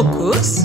Focus